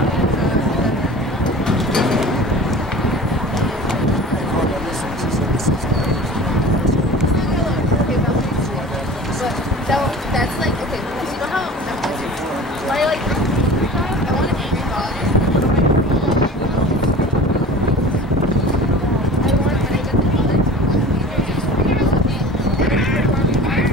Thank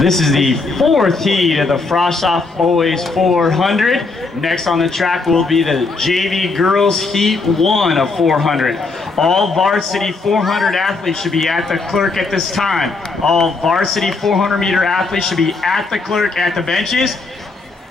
This is the fourth heat of the Frosh-Soph Boys 400. Next on the track will be the JV Girls Heat 1 of 400. All varsity 400 athletes should be at the clerk at this time. All varsity 400 meter athletes should be at the clerk at the benches.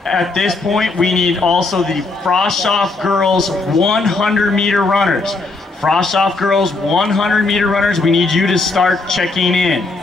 At this point, we need also the Frosh-Soph Girls 100 meter runners. Frosh-Soph Girls 100 meter runners, we need you to start checking in.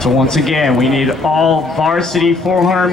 So once again, we need all varsity 400